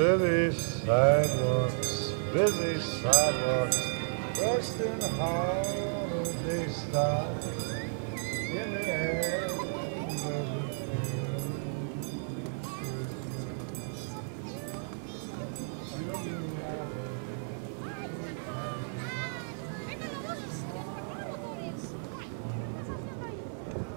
City sidewalks, busy sidewalks, Western holiday style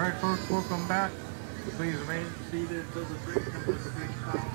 All right, folks, welcome back. Please remain seated until the train comes to the big stop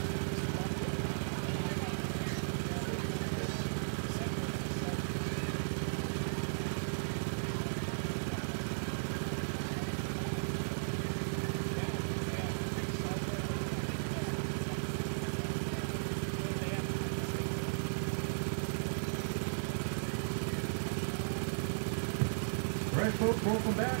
right, folks, welcome back.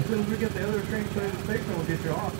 As soon as we get the other train to the station, we'll get you off.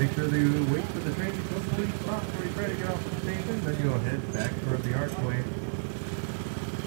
Make sure that you wait for the train to complete stop before you try to get off the station. Then you'll head back toward the archway.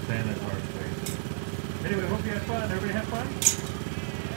Santa Archway. Anyway, hope you had fun. Everybody have fun?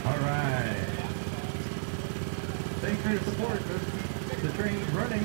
All right. Thanks for your support. The, the train's running.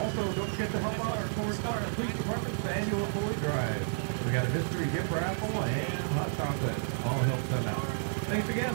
Also, don't forget to help out our and Police Department's annual employee drive. We got a mystery gift raffle and hot chocolate. All helps them out. Thanks again.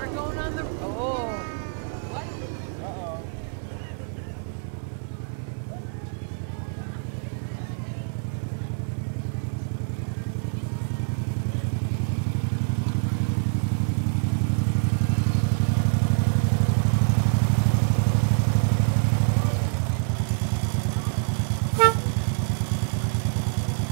We're going on the. Oh.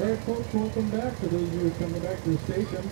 All right, folks, welcome back. For those of you coming back to the station,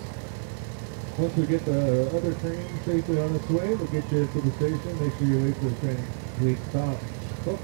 once we get the other train safely on its way, we'll get you to the station. Make sure you wait for the train to stop. Oh,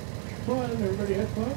so, fun. Everybody had fun?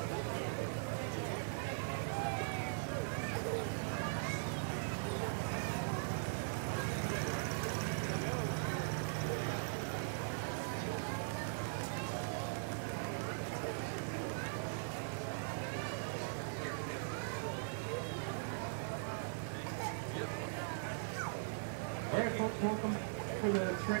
Welcome for the train.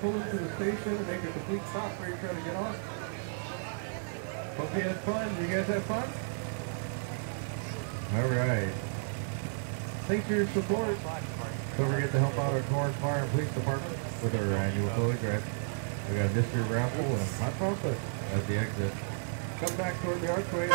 Pull into the station, make a complete stop where you're trying to get off. Hope you had fun. You guys have fun? All right. Thanks for your support. Don't forget to help out our Torrance Fire and Police Department with our annual toy drive. We got mystery raffle and hot chocolate at the exit. Come back toward the archway.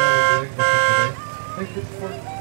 Thanks for support.